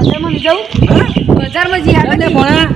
બજારમાં જાઉં? બજારમાં જઈ આગળ ભણા.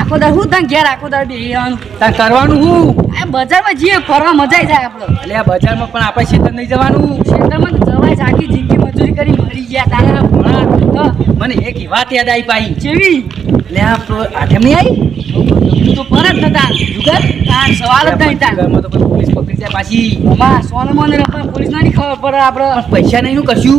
આખો દર હું તને ઘેર આખો દર આવવાનું તાર કરવાનું હું? આ બજારમાં જઈએ ફરવા મજા આવી જાય આપણો. એટલે આ બજારમાં પણ આપણે ખેતર નહીં જવાનું. ખેતરમાં જવાય આખી જિંદગી મજૂરી કરી મરી ગયા તારા. ભણા. મને એક વાત યાદ આવી પાઈ. કેવી? એટલે આ આઠમ નહીં આવી તો પરત નતા. જુગાર? તાર સવાલ જ નહીં તાર તો પોલીસ પકડી જાય પાછી. મામા સોનમોન મને પોલીસ ના ખબર પડે આપણે પૈસા નહીં નું કશું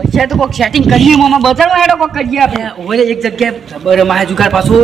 પૈસા તો કોક સેટિંગ કરીએ મામા બજારમાં હેડો કોઈ કરીએ આપણે ઓલે એક જગ્યાએ. ખબર મારા જુગાર પાછો.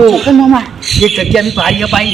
મામા એક જગ્યા અમે પાડી અપાઈ.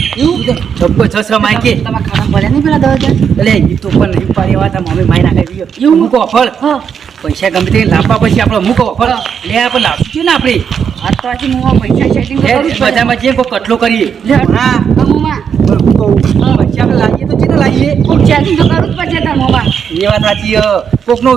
છ રમાય કે. તમારા ખાના ભર્યા નહીં પેલા હજાર એટલે એ તો પણ નહીં પાડી વાત મમ્મી માઈ નાખી એવું? મૂકો અફળ હા. પૈસા ગમે તે લાવવા પછી આપણે મૂકો અફળ લે આપણે લાવશું ને આપણે આ તો આજે મોમાં પૈસા સેટિંગ બજારમાં જઈએ કોઈ કટલો કરીએ. હા હા, મોમાં પણ હું કહું પૈસા લાવીએ તો ચેને લાવીએ? કોઈક સેટિંગ તો કરવું જ પડશે તાર મોમાં. એ વાત સાચી. કોકનો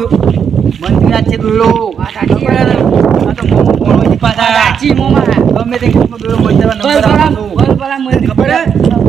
મંદિર છે દોડલો આ સાચી. સાચી મોમાં. ગમે તે કોકનો બલા મને ખબર હે?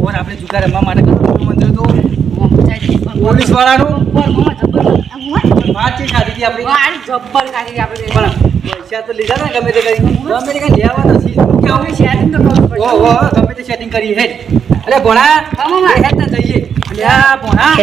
ઓર આપણે જુગાર રમવા માટે કયો મંદિર તો. પોલીસ વાળાનું પર મોમાં મોમાં વાત છે ખાધી હતી આપણી જબ્બર કાઢી આપણે. પણ પૈસા તો લીધા ને ગમે તે કરી. ગમે તે કઈ લેવા નથી કે હવે સેટિંગ તો કરવું પડશે. ઓ ઓ ગમે તે સેટિંગ કરી હેડ. અલે ભોણા મામા. હેડ ને જઈએ. અલે આ ભોણા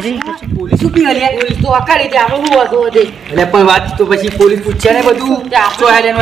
પોલીસ ઊભી હલી. પોલીસ તો અકાળી દે આપણે શું વાતો એટલે પણ વાત તો પછી પોલીસ પૂછ્યા ને બધું. તે તો આડે નો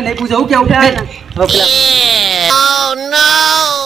નહીં પૂછવું કેવું. ના. પેલા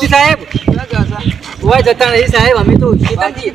જી સાહેબ. ઓય જતા નહીં સાહેબ અમે તો શેતાનજી.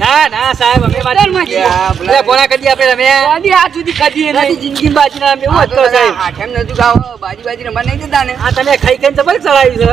ના ના સાહેબ અમે વાત છીએ. ભોણા કદી આપણે કદી આ સુધી કદી નથી જિંદગી બાજી ના એવું જ કરો સાહેબ. આઠેમ નતું ગાવ. બાજી બાજી રમવા નહીં દેતા ને. આ તમે ખાઈ ખાઈને જબર ચડાવ્યું છે.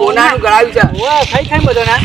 ગોનાનું ગળાવ્યું છે. ખાઈ ખાઈને બધો ના?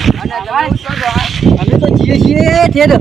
અમે તો જીએ છીએ ઠેર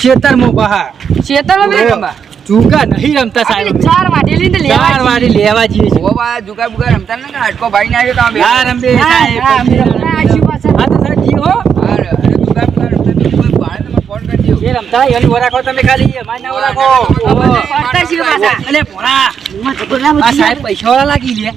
ખેતરમાં બહાર. શેતરમાં? બે રમવા ચૂકા નહીં રમતા સાહેબ ચાર વાડી લઈને લેવા ચાર વાડી લેવા જઈએ છીએ. ઓહો બા જુગાર બુગાર રમતા ને? હાડકો ભાઈ ના આવ્યો તો અમે ના રમે સાહેબ. હા તો સાહેબ જી હો. અરે જુગા બુગા રમતા તો કોઈ ભાડે તમે ફોન કરી દો. એ રમતા એની વરાખો તમે ખાલી અમારી ના વરાખો ઓહો. પડતા છીએ પાછા. અલે ભોળા. હું જબ્બર ના આ સાહેબ પૈસા વાળા લાગી લે.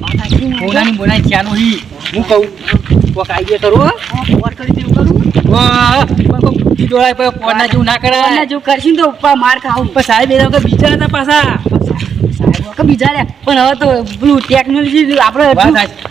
બોલાની બોલાની ક્યાંનું હી હું કહું કોક આઈડિયા કરો હો. ફોન કરી દેવું કરું. વાહ, પણ બુદ્ધિ દોડાય પછી ફોનના જેવું ના ફોનના કરાય. જેવું કરશું તો ઉપર માર ખાવું. પણ સાહેબ એ બીજા હતા પાછા. સાહેબ બીજા પણ હવે તો પેલું ટેકનોલોજી આપણે.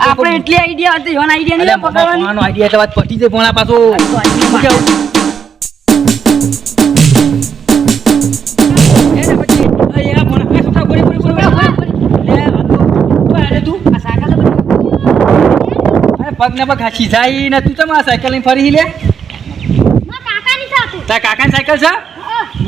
આપણે એટલી આઈડિયા હતી આઈડિયા નહીં આઈડિયા તો વાત પટી જાય પાછો. પગ ને પગ ખાસી જાય ને તું તમારા સાયકલની ફરી લે? તારા કાકાની સાયકલ છે?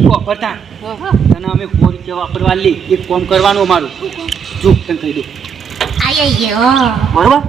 મૂકો ફરતા તને અમે ફોન કે વાપરવા લે. એક કોમ કરવાનું અમારું. જો તને કહી દઉં. બરોબર?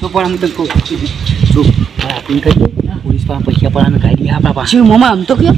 તો પણ હું તને કહું. જો આપીને કહી દઉં. પોલીસ પાસે પૈસા પણ અમે કાઢી આપણા પાસે. મામા આમ તો કયો?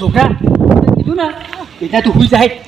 છોકરા કીધું ને બેટા તું હુઈ જા. હેઠ.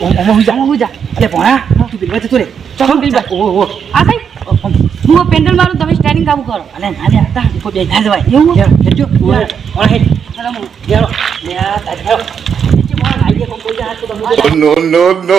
ઓમ, ઓમ હુઈ જા. હુઈ જા. ભોણા તું બિલવા જતો રે ચાલો, બિલવા. ઓ ઓ આ કઈ હું પેન્ડલ મારું તમે સ્ટેરિંગ કાબુ કરો અને ના લે હતા ઉપર બે ના જવાય એવું? જો ઓર હે હેઠ. લેલો. લે, આ તારી હેલો. હેઠજે, ભોણા, લાગી જાય, પણ કોઈ હાથ તો તમે no, no, no.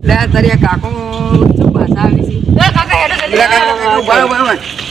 લે તારી કાકો શું ભાષા આવી છે કાકા હેડો જલ્દી. લે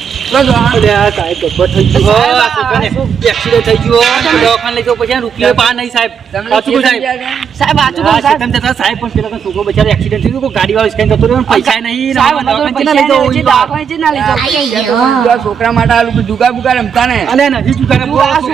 છોકરો માટે જુગા બુગા રમતા ને અલે નથી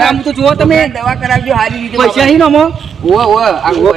આમ તો જુઓ તમે દવા કરાવજો સારી રીતે પૈસા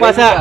પાછા.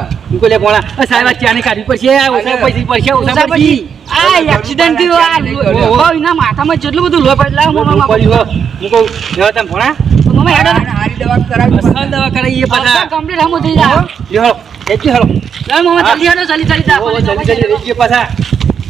લે ભોળા આ સાહેબ આ ચાની કાઢી પડશે ઓસા પૈસા પડશે ઓસા પછી આ એક્સિડન્ટ થયો આ લો- ઓહો. એના માથામાં જેટલું બધું લોહી પડેલા મામા પડ્યું હો. હું. કહું લેવા તમે ભોળા મામા હેડો. હારી દવા કરાવી પસંદ દવા કરાવી એ બધા. કમ્પ્લીટ હમો થઈ જા લ્યો હેલો એટલી હેલો ચાલ મામા જલ્દી હેડો જલ્દી જલ્દી જા જલ્દી જલ્દી પાછા.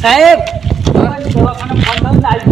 સાહેબ દવાખાને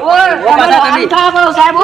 ફોન કરું ને સાહેબ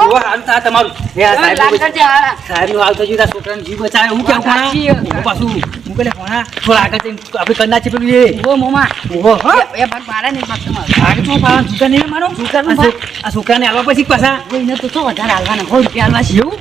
સાહેબ હાલવા પછી પાછા તો શું વધારે હાલવાના હોય રૂપિયા છે એવું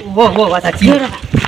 વાત સાચી.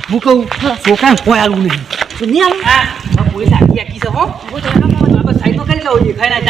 હું કહું છોકરાને કોઈ હાલવું નહીં નહીં હાલવા? પોલીસ આખી આખી છે હો ને. આપણે કરી લઉં દેખાય ના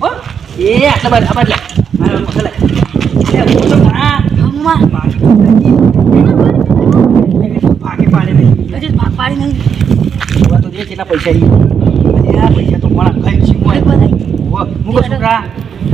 હો એ આટલા બાદ આબાદ લે મારો પકડ લે એ હું તો ભણા હા, ભાગે પાડે નહીં હજી ભાગ પાડી નહીં. હવે તો જે કેટલા પૈસા હજી આ પૈસા તો ખાઈ છે મોય બધા. મુકો છોકરા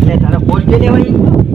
લે તારા ફોન પે લેવાય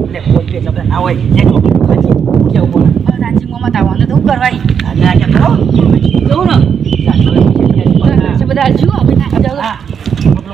એટલે ફોન પે એટલે ના હોય જે ચોકલેટ કેવું બોલા મોમાં તાવવાનું તો શું કરવાય? કરો જવું ને બધા હજુ આપણે. હા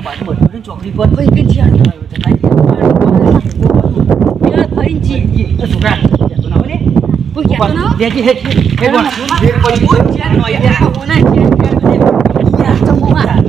બાજુ બધું ચોકડી પર ભાઈ કે છે? પેલા ફરીને જી. છોકરા જતો ના હોય ને કોઈ કહેતો ના હોય? દેજી હે હે બોલ બે પડી બોલ નો યાર મોના છે. તો મોમાં.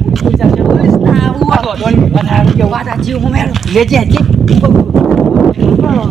પોલીસ ના આવું વાતો દોડી વધારે કેવું વાત સાચી મોમાં હેલો. લેજે હજી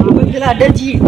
આપણે પેલા અડરજીને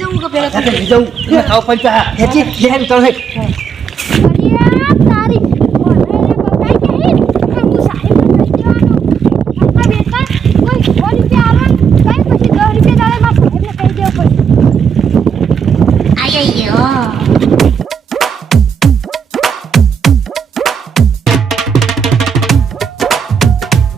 જવું કે પેલા જવું ખાવ પંચા હેજી લેન તો હે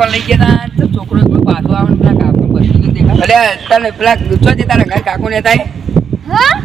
છોકરાને લઈ ગયા તો છોકરો પાછો આવે પેલા કાકુ બધું દેખાય. અલ્યા તને પેલા ગુસ્સો છે તારા ઘર કાકુ ને થાય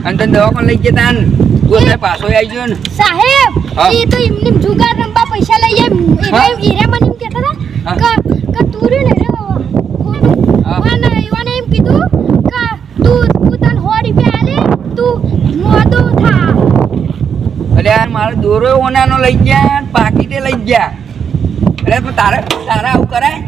અને તને દવાખાને લઈ ગયા તા તું અત્યારે પાછો આવી ગયો ને? સાહેબ. એ તો એમને જુગાર રંબા પૈસા લઈ. જાય. મને એમ કહેતા. હતા કે કે તું રે ને અને એમ કીધું કે તું તું તને 100 રૂપિયા આલે તું મોદો થા. અલ્યા મારો દોરો ઓનાનો લઈ ગયા પાકીટે લઈ ગયા. અરે પણ તારે તારા આવું કરાય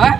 હા?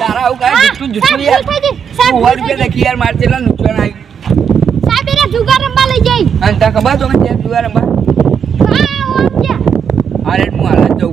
તારા આવું કરાય જુઠ્ઠું જુઠ્ઠું યાર. તું ભૂલ રૂપિયા લખી યાર મારે ચેલા નુકસાન આવ્યું સાહેબ એને જુગાર રમવા લઈ જઈ. અને તને ખબર તો કે ત્યાં જુગાર રમવા? હા અરે હું હાલ જ જઉં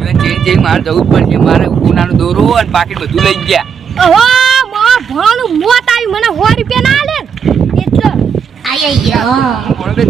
એટલે ચેન્જ ચેન્જ મારે જવું જ પડશે. મારે ઉનાનો દોરો અને પાકીટ બધું લઈ ગયા. ઓહો મા ભાણું મોત આવી મને 100 રૂપિયા ના આલે.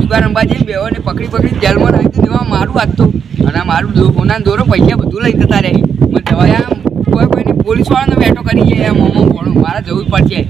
જુગાર રમવા જઈને બેવો ને પકડી પકડી જેલમાં નાખી દીધું મારું હાથ તો. અને આ મારું દો દોરો પૈસા બધું લઈ જતા રહે. મને જવા આમ કોઈ કોઈને પોલીસ વાળાને બેઠો કરી જાય મોમો ભણું મારે જવું પડશે.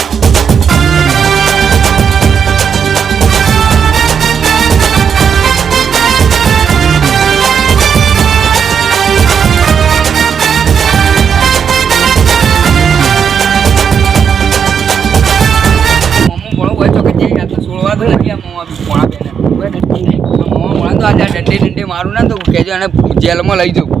મારું ના તો કહેજો એને જેલમાં લઈ જવું.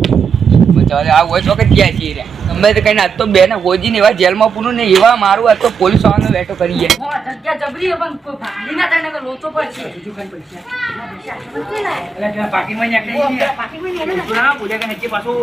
આ હોય તો કે જ્યાં છીએ રે. તે કહીને આજ તો બેને હોજીને એવા જેલમાં પૂરું ને એવા મારું આજ તો પોલીસ વાળાનો બેઠો કરી જગ્યા જબરી પણ કોઈ ના તો લોચો. બીજું કઈ પૈસા પાકીમાં કે નથી પાછું.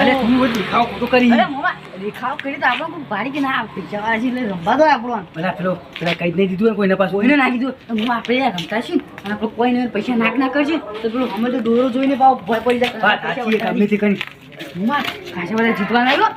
અરે તું દેખાવ ખોટું કરી. દેખાવ કરી તો આપણે કોઈ ભાડી કે ના આવતી જવા છે એટલે રમવા દો આપણો. પેલા પેલો પેલા કઈ નહીં દીધું કોઈને પાસે કોઈને ના દીધું હું આપણે રમતા છું અને આપણે કોઈને પૈસા નાક ના કરશે તો પેલું અમે તો દોરો જોઈને ભાવ ભય પડી જાય વાત સાચી છે, ગમે તે કરી ખાસા બધા આવ્યો.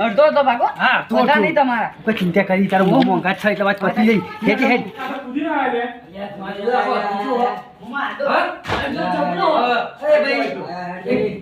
અડધો ભાગો હા, બધા નહીં તમારા કોઈ ચિંતા કરી તારો બહુ મોંઘા થાય એટલે વાત પતી જઈ હેઠ હેઠ ભાઈ, એક-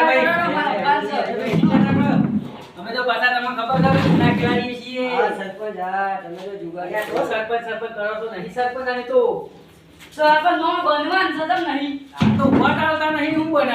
ભાઈ. તો પાછા તમને ખબર છે કે ના ખેલાડીએ છીએ. સરપંચ સરપંચ કરો તો નહીં. સરપંચ અને તો. સરપંચ નો બનવાન છે તમ નહીં. આ તો વોટ નહીં હું તો હું.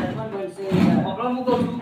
સરપંચ બનશે પકડો હું કહું છું.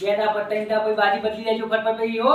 બે દા પર ત્રણ દા પછી બાજી બદલી દેજો ફટફટ પછી હો.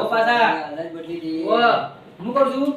ઓ પાછા. ઓ હું કહું છું.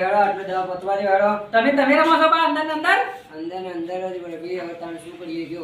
હેડો આટલો દવા પતવાની હેડો. તમે તમે રમો છો બા અંદર ને અંદર?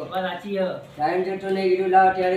બસ સાચી હે.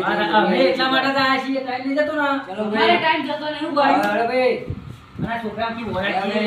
ત્યારે અમે એટલા માટે જ આયા છીએ ટાઈમ નહીં જતો ને. મારે ટાઈમ જતો નહીં હું ભાઈ. હેડો ભાઈ. મારા છોકરા કી વોરા છીએ.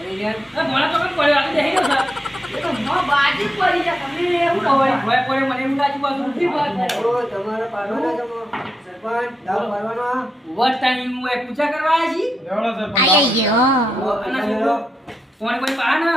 એ એ ભોળા તો કેમ પડ્યો આ તો ગયો છે. તો મોં બાજી જ પડી જાય તમને એવું ના હોય ભોય પડે મને એવું લાગ્યું પાછું નથી વાત. હું એ પૂજા કરવા આયા છી? અને કોણ કોઈ પા ને.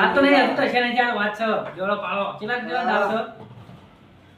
આ તો નહીં હજુ તો છે ને ત્યાં વાત છે. જોડો પાડો. કેટલા કેટલા દાવ છે?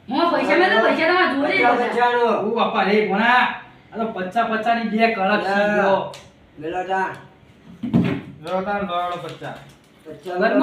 મોં પૈસા મેં તો પૈસા તમારા જોડે જ હતા. ઓ બાપા રે ભોણા. આ પચ્ચા પચ્ચા ની બે છે જો.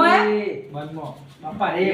હે? બાપા રે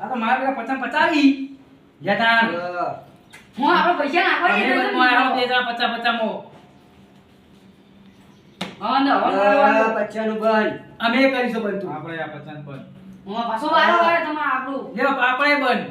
આ તો મારા પેલા પચાસ પચાવી. જતા હું આપણો પૈસા નાખવા અમે તો હું આવો દે જણા પચા પચા મો હા ને પચા નું બંધ અમે કરીશું બધું આપણે આ પચાસ પર હું પાછો બારો આવે તમારે આપણું. લે આપણે બંધ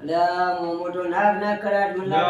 અલ્યા મોટો નાક ના કરાટ મને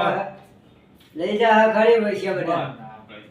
લઈ જા ઘરે ખરી પૈસા બધા.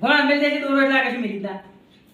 ભણ મેલ દેજે દોરો એટલા કશું મેલી ના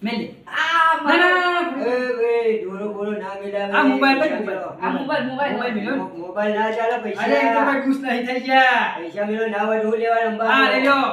મેલ. આ ના ના, ના, ના. એ ડોરો બોરો ના મિલાવે આ મોબાઈલ પર આ મોબાઈલ મોબાઈલ. મોબાઈલ મોબાઈલ ના ચાલે અરે પૈસા એકદમ ઘૂસ નહીં થઈ ગયા. પૈસા મેલો ના હોય ઢોલ લેવા નંબર હા લે લ્યો.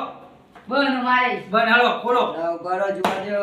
બન મારે. બન હાલો ખોલો બરો જોવા દો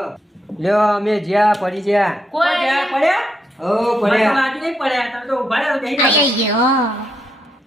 લ્યો અમે જ્યાં પડી ગયા કોઈ પડ્યા પડ્યા? ઓ પડ્યા. પડ્યા આજુ નહીં પડ્યા. તમે તો ઊભા રહ્યા બેહી ગયો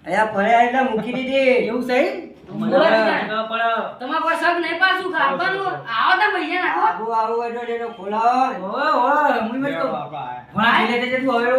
અયા પડ્યા એટલે મૂકી દીધી. એવું સહી બોલો બીજા. તમારા પર શક નહીં પાછું ખાવાનું આવો તો પૈસા નાખો આબુ આવું હોય એનો ખોલાવો ઓય ઓય હું હવે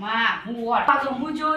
મામા પાછો જો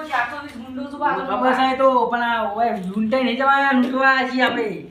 છું પાછો ખબર છે તો પણ આ ઓય લૂંટાઈ નહીં જવાના લૂંટવા છીએ આપણે.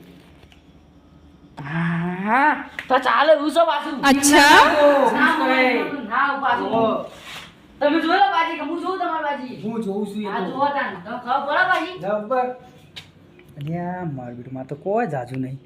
હા તો ચાલે એવું છે પાછું. અચ્છા ના પાછું. તમે જોયો લો બાજી કે હું જોઉં તમારી બાજી? હું જોઉં છું આ જોવા તો. તાન. તમે ખબર પડે બાજી? જબ્બર અલ્યા મારું બેટું માં તો કોઈ જાજુ નહીં.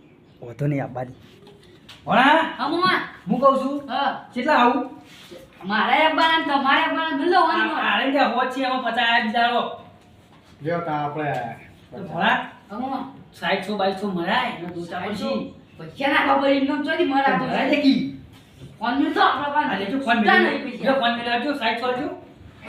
હોતો નહીં આબાદી ભણા હા મમ્મા હું કહું છું હા. કેટલા આવું? મારે અબ્બાના ને તમારે અબ્બાના મિલો વાની. આરે કે છે એમાં પચાસ આવો. લ્યો તા આપણે. તો ભણા હા મમ્મા સાઠસો છો મરાય એનો દોસ્તા પછી પૈસા નાખવા પડે એમને ચોથી મરા તો ભરાય દેખી ફોન ફોન મિલતો આપણા પાસે. આ લેજો ફોન મિલ જો ફોન મિલ આવજો સાઠસો આવજો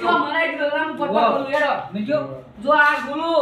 જો મરાય તો આમ પટપટ વાહ. કરું હેડો. જો આ ગુરુ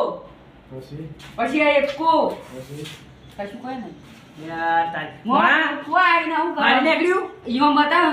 પછી? પછી આ એકો પછી? કશું કોઈ નહીં. યાર તારી મોં ભણા તું આવીને આવું મારી કરે નીકળ્યું? ઈવન બતાવ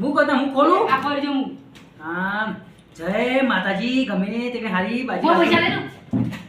હું કહું હું ખોલું? આ ફરજો હું. આમ. જય માતાજી ગમે તે હારી બાજી હું પૈસા લઈ લઉં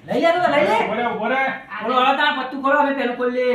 લઈ લે તો લઈ લે. બોલે બોલે ખોલો હવે તાર પત્તું ખોલો અમે પેલું ખોલી લે.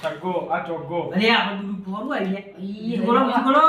છગ્ગો આ ચોગ્ગો. અરે આપણે દૂધ ખોલું આવી લે. ઈ ખોલો ખોલો.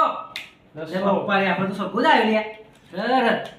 લે દસો બાપા રે આપણે તો સગો જ આવ્યો લે. સરસ.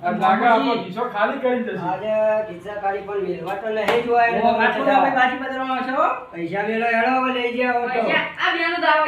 પૈસા બધું લઈ જા આ ખાલી કરી આજે પણ તો નહીં જોવાય. બાજી પૈસા હેડો લઈ બેનો દાવ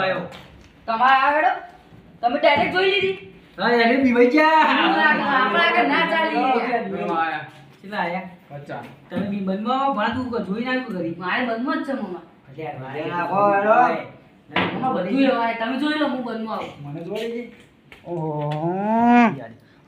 આવ્યો તમારે આ હેડો. તમે ડાયરેક્ટ જોઈ લીધી. હા બીવાઈ આપણા આગળ- ના ચાલી કેટલા આયા. પચાસ તમે બી બંધમાં ભણા તું જોઈ નાખ્યું કરી. મારે બંધમાં જ છે મમ્મા. બધું તમે જોઈ લો હું બંધમાં આવું. મને જોઈ લેજે ઓહો.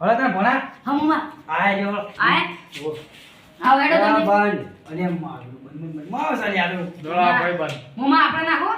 હવે તને ભણા? હા મમ્મા. આય જો. આય. આવો હેડો તમે. બંધ. અલે મારું બંધ બંધમાં આવે સાલી દોડા ભાઈ બંધ. મમ્મા આપણે નાખો.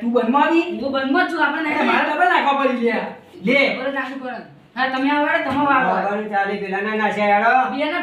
તું હું છું આપણે નાખી મારે ડબલ નાખવા પડી લે લે. બરોબર નાખવું પડે હા તમે આવો હેડો તમે આવો ચાલી બેના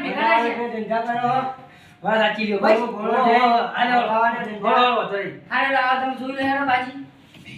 ભેગા છે ધંધા કરો. વાત સાચી લ્યો ભાઈ બોલો, બોલો, જય. આલે ધંધા. બોલો બોલો હા હેડો તમે જોઈ લો હેડો બાજી.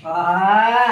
આ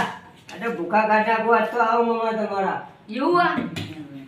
આ તો ભૂખા કાઢા બહુ આજ તો આવો મમ્મા તમારા. એવું આ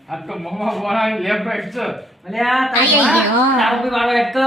આ તો મમ્મા બોલા લેફ્ટ રાઈટ છે અલ્યા તારી ભણા તારો બી વાળો એક તો.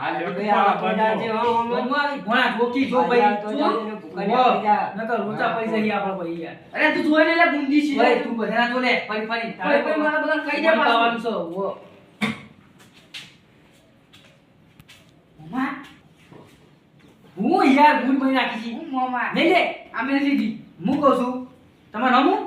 આ લેફ્ટ ભાઈ આ પેલા છે, હો, મમ્મા. બંધમાં આવી ભણા જોકી જો આજે આ ભાઈ. તો જો. જાણીને ભૂખા ને આપી જા. નકર લોચા પડી જઈએ આપણે ભાઈ યાર. અરે તું જોઈ લે લે બુંદી છે. ભાઈ તું બધાના જો લે ફરી ફરી. ફરી ફરી મારા બધાને કહી દે પાછું. પાવાનું છે વો મમ્મા હું યાર ગુડ મહી નાખી છી. હું મમ્મા નહીં લે અમે લીધી હું કહું છું તમારું નામ હું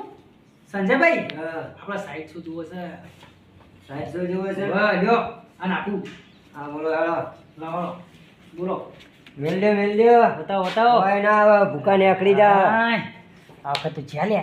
સંજયભાઈ? હા. આપણા સાઈડ શું જુઓ છે? સાઈડ શું જુઓ છે? હા લ્યો આ નાખું હા બોલો હેડો લાવો બોલો. મેલ દે મેલ દે બતાવો બતાવો. ભાઈ ના આવે ભૂખા ને આકડી જા આ વખત તો જ્યાં લે?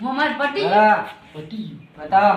મમ્મા પટી હા. પટી બતાવો.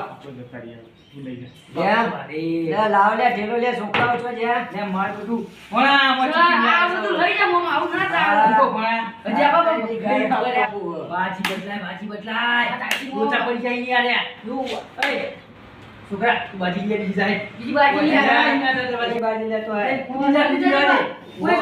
છોકરા બાજી લે બીજી જાય બીજી બાજી લઈ જાય, આ. ના, ના, ના, બાજી બાજી. બાજી લેતો હોય. બીજી જા, બીજી જા ઓય,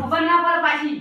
ખબર ના પડે પાછી.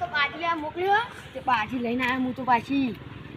તો મોકલ્યો. તે લઈને આવ્યા હું તો પાછી.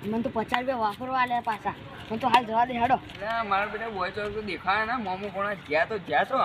મને તો પચાસ રૂપિયા વાપરવા લે પાછા. મને તો હાલ જવા દે હેડો. ના મારા બેટા બોય ચોક તો દેખાય ને મોમો કોણા જ્યાં તો જ્યાં છો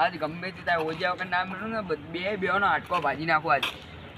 આજ ગમે તે તારે ઓજ્યા વગર ના મળ્યું ને બે બેવાનો આટકો ભાજી નાખો આજ.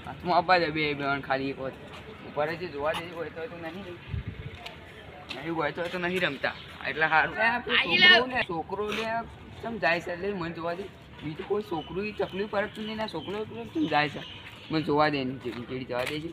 હાથમાં આપવા દે બે બેવાને ખાલી એક વખત. ઉપર જ જોવા દેજો હોય તો નહીં. નહીં હોય તો નહીં રમતા. એટલે સારું છોકરો ને કેમ જાય છે? એટલે મને જોવા દે. બીજું કોઈ છોકરું તકલીફ પડતું નહીં. ના છોકરો કેમ જાય છે? મને જોવા દે નહીં ચેડી ચેડી જવા દેજે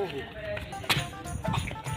ઓહો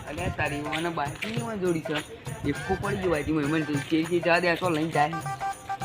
અલ્યા તારી મને બાકી જોડી છે એકકો પડી ગયો બાજી મને મને ચેડી ચેડી જવા દે તો લઈને જાય.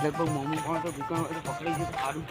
લગભગ મમ્મી પણ તો દુકાન હોય તો પકડી જશે સારું.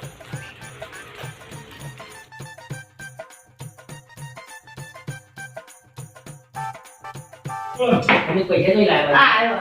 તમે પૈસા લાવ્યા.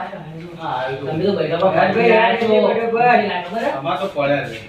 તમે તો પૈસા પણ? આમાં તો પડ્યા છે.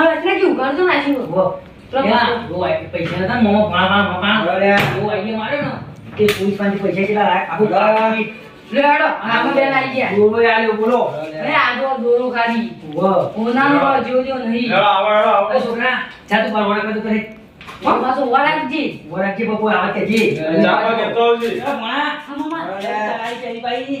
છોકરા જા તું બાર કરે પાછો વળાંકજી વરાજી બપો આવે કે જી ચાપા કહેતો આવજે. આ મામા તારી ચાલી પાડી.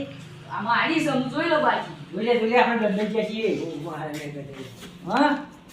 આમાં આની સમ જોઈ લો બાજી જોઈ લે, જોઈ લે, આપણે દંડ ગયા છીએ. હા?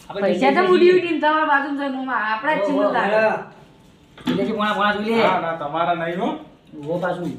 આપણે પૈસા તો ઉડી ઉડીને તમારા બાજુ જોઈ મામા આપણા જ ચિંતા છીએ. જોઈ લેજે, ભણા, ભણા, જોઈ લે. ના, ના, તમારા નહીં હો. ઊભો પાછું.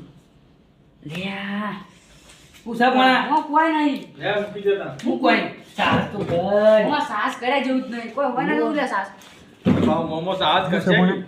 લ્યા પૂછા ભણા. હું કોઈ નહીં લે, મૂકી દેતા. હું કોઈ. ચાલ તો ઘર. મામા સાસ કર્યા જેવું જ નહીં કોઈ હોય ના તો સાસ ભાવ મોમો સાજ કરશે?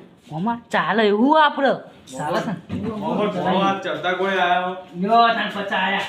ચાલે એવું આપણે ચાલે છે. ચડતા કોઈ આયા. તાન પચા આયા.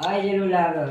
મને જેવું લાગે.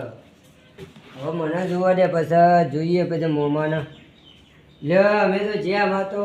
હવે મને જોવા દે પછી જોઈએ પછી મોમાને. લે અમે તો જ્યાં માં તો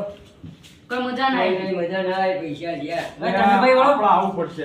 કોઈ મજા ના આવી. મજા ના આવી પૈસા જ્યાં તમે ભાઈ વાળો? આવું પડશે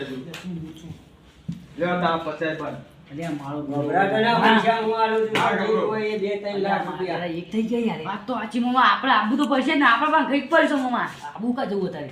લે, તા પચાય બંધ. અલ્યા, મારો ગભરાટો પૈસા હું આલું છું પણ ગભરો. કોઈ એ બે ત્રણ લાખ રૂપિયા. એક થઈ ગયા યાર. વાત તો સાચી મામા આપણે આબુ તો પડશે ને. આપણે પણ કંઈક પડશે મમા આબુ કા જવું તારે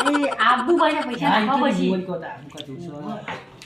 એ આબુ ભાઈને પૈસા આબુ કા જવું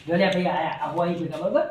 જો લે ભાઈ આયા આબુ આવી ગયું બરાબર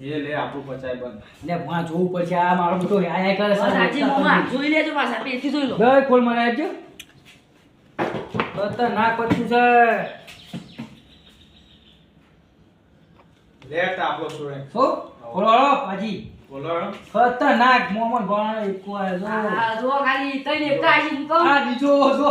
એ લે, આપણું પચાય બંધ. લે ભણા જોવું પડશે આ મારો મોટો આ કરે સાચી મામા જોઈ લેજો પાછા પેથી જોઈ લો. બે કોલ મને આપજો. ખતરનાક પત્તું છે. લે, તો આપણો છોડે. હો ખોલો પાજી ખતરનાક મોમન ભણા એકો આયો જો આ જો ખાલી તઈને એક આજી કહું. આ બીજો જો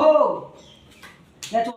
લે તો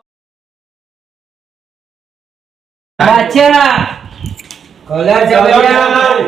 બાદશાહ કલર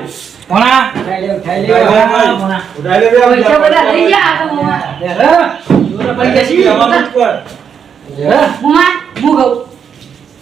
કોણા ઉઠાઈ લે, ઉઠાઈ લે. ભણા. લે, પૈસા બધા લઈ જા આ મોમા મામા હા. જોરે પડી જશે. જવાનું કર. હા. મામા કહું?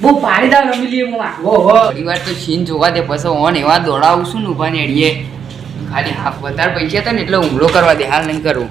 બહુ ભારે દાવ રમી લઈએ મામા ઓહો થોડી વાર તો સીન જોવા દે પછી ઓન એવા દોડાવું છું ને ઊભા નેડીએ ખાલી હાફ વધારે પૈસા હતા ને એટલે હુમલો કરવા દે હાલ નહીં કરું.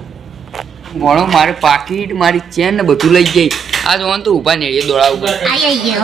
ઘણો મારે પાકીટ મારી ચેન ને બધું લઈ જઈ આ જોવાનું તો ઊભા નેડીએ દોડાવું. આઈ આઈ ઈ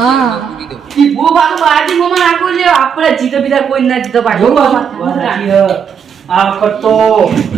બહુ પાછું બહારથી મામા નાખો લે આપણે જીતો બીજા કોઈ ના જીતો જો પાછું વાત સાચી છે. આ વખત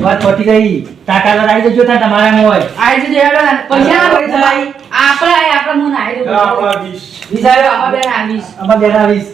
વાત પટી ગઈ. ટાટા લડાઈ જજો ત્યાં તમારા હોય. આઈ જજો હેડો પૈસા ના પૈસા પૈસા આપણે આપણે હું નાઈ લે, દઉં આપણા વીસ. વિચાર્યો આમાં બેન આવીશ આમાં બેન આવીશ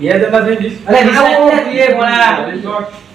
બે જણા થઈ વીસ. અરે વિચાર જોઈએ ભણા ચાલીસ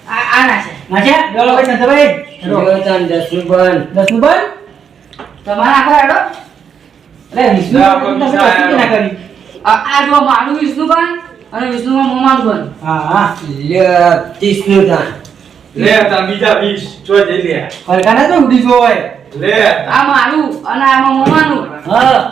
આ આ ના છે. નાચ્યા ડોલો ભાઈ સંતભાઈ. જો તન દસનું બંધ. દસનું બંધ તમારે આખો હેડો. અરે વિષ્ણુ ના કરી. આ આ જો મારું વિષ્ણુ અને વિષ્ણુમાં મોમાનું બન હા હા લે, ત્રીસનું દાન. લે, તારા બીજા વીસ. જો જઈ લે. ફરકાના તો ઉડી જો હોય લે. આ મારું અને આમાં મોમાનું હા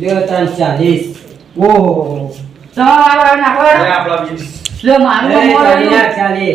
લે, તન ચાલીસ. ઓહો તમારે વાળો નાખો લે, હેડો આપણા લે મારું મોમાનું ચાલી નાખ, ચાલી.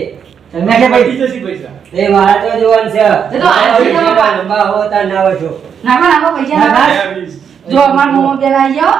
તમે કે ભાઈ પતી જશે પૈસા. એ મારે તો જોવાનું છે. એ તો આજથી તમે પા- લંબા ના હોય છો. નાખો નાખો પૈસા નાખો. જો અમાર મોમો પેલા આવી જાઓ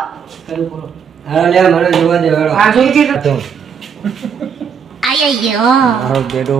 કરું પૂરો હાલો, લે, મને જોવા દે, હાલો. આ જોઈ કે મારો બેડો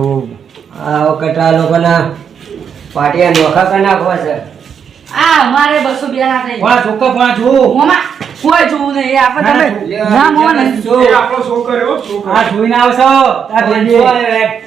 આ વખત આ લોકોના પાટિયા નોખા કરી નાખવા છે. આ મારે બસો બે ના થઈ વાહ ચોખ્ખા ભણા જો. મોમા કોઈ જોવું નહીં. આપણે તમે ના, ના મોમા નહીં. જો. આપણો હો, છોકરો. આ જોઈને આવશો. આ આવે,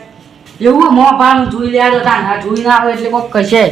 એવું મો પાનું જોઈ લે તો તાન જોઈ ના આવે એટલે કોક કશે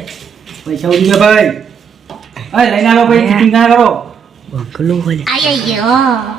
પૈસા ઉડી ગયા ભાઈ. અરે લઈને આવો ભાઈ ચીટિંગ ના કરો.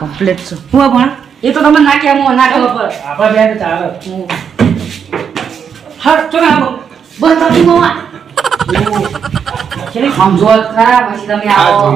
કમ્પ્લીટ છે. હું પણ? એ તો તમે ના કહેવા ના પર પડે. આપણા બે તો ચાલે. હર તો ના. બસ તો મામા મોવા ને? આમ જો ખરા પછી તમે આવો.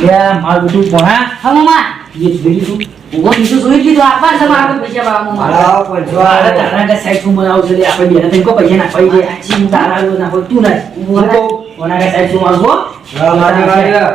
લે માર બધું ભણા હા? મામા એ જોઈ લીધું. ઊભો બીજું જોઈ લીધું. આપવા છે મારા પૈસા પાવા મામા હાલો પંચો તારા તારા કે સાઈડ શું બનાવું છે લે આપણે બેને તને કોઈ પૈસા નાખવા દે. આછી તારા લો નાખો તું ના હું ઓના કે સાઈડ શું મારું છો હા, મારી વાત.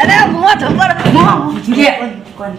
અરે મામા થપ્પડ મામા જે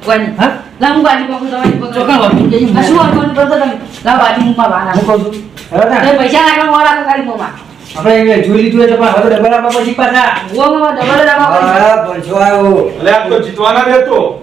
કોણ? હા? લા હું બાજી પકડું તમારી પકડ. ચોકન વાળું. શું વાળું કરતો તમે? લા બાજી હું વાળા હું કહું છું. હવે ના? તમે પૈસા નાખવા વાળા ખાલી મામા. આપણે એ જોઈ લીધું એટલે પણ હવે ડબલ આપવા પછી પાછા. ઓ મામા ડબલ ડબલ હા, પંચો આવ્યો. એટલે આપ તો જીતવાના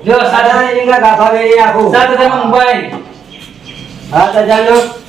જો સાત સાદા રીંગણા ગાફા વેરી આખો. સાત હજાર મુંબઈ. હા સાત હજારનો.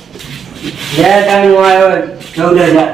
બે હજારનો આવ્યો, ચૌદ હજાર.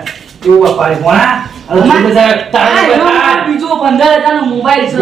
બીજો પંદર હજાર નો મોબાઈલ છે.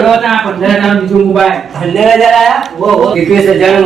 પંદર હજારનો બીજો મોબાઈલ. પંદર હજાર આયા?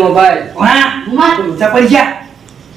મોબાઈલ. ભણા પૈસા.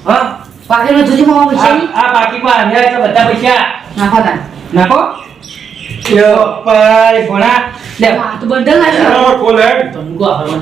હા? પાકેલો જોજી મામા પૈસા. આ બાકી આવ્યા બધા પૈસા. નાખો નાખો. લ્યો પર ભણા લે તો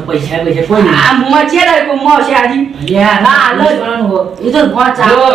પૈસા પૈસા કોઈ નહીં આ મુમાં છે ને કોઈ મો છે આજી. અલ્યા ના, ના લો. જોવાનું હો. એ તો ચાલો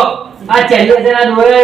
આ દોરે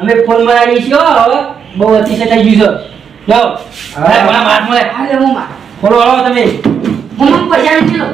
અમે ફોન મારી છીએ હવે બહુ અતિશય થઈ ગયું છે. લો હવે માર મળે. હાલે મુમાં ફોલો હળો તમે. મુમાં પૈસા નથી લો.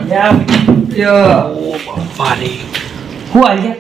હું આવી ગયા?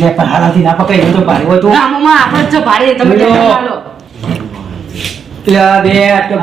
લે પણ હાલાથી ના પકડી હું તો ભારે હોય તો. ના મુમાં આપણે જ ભારે. તમે લો. ટેન્શન ના લો બે તો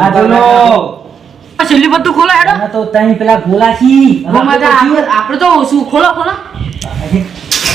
આ છેલ્લી બધું ખોલો હેડો આના તો તઈ પેલા ગોલા છી આપણે તો શું ખોલો ખોલો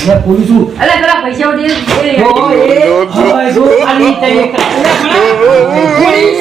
અરે પૂરું છું અલે પેલા પૈસા ઉડી જો એ હવે જો ખાલી તઈ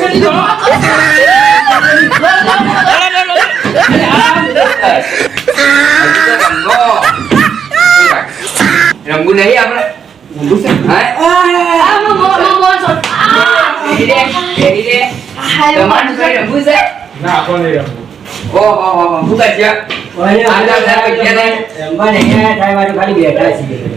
કરી દો રંગુ નહીં આપણે હા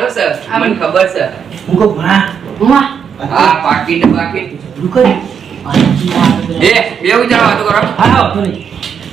તો તો ખબર છે હું કહું ભણા મુમાં હા પાકીટ પાકીટ એ બે ઉજારો વાતો કરો હા તો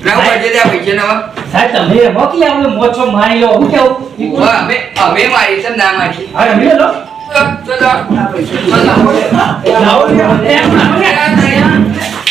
ના કરજે દે પૈસા ના સાહેબ તમે રમો કે મોછો મારી લો હું કેવું ઈ અમે અમે મારી છે ના મારી હા રમી લો ચલો ચલો આ પૈસા ચલો લાવો લે. એ, લાવો લે. એ, લાવો લે.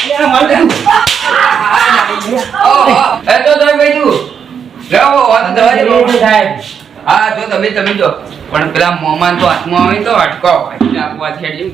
એ, આ મારું ઓહો એ તો તમે ભાઈ તું લેવો દવા દે સાહેબ હા જો તમે તમે જો પણ પેલા મોમાન તો હાથમાં આવે તો અટકો એટલે આપવા છેડ્યું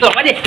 તો આ તો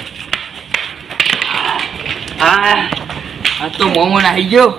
મોમો આવી ગયો.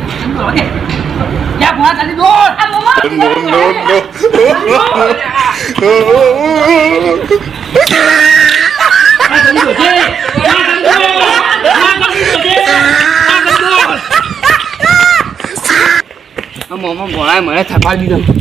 આ મોમો ભણાય મને થપાડી દીધો.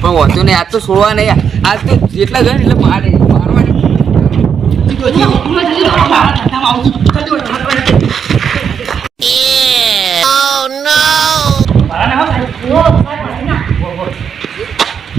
પણ હોતો નહીં આજ તો છોડવા નહીં. આજ તો જેટલા ગયો એટલે મારે. મારવાની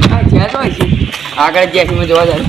હા, જ્યાં તો હશે. આગળ જ્યાં છે, મેં જોવા જાય.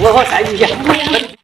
ઓહો, સાહેબ, જા.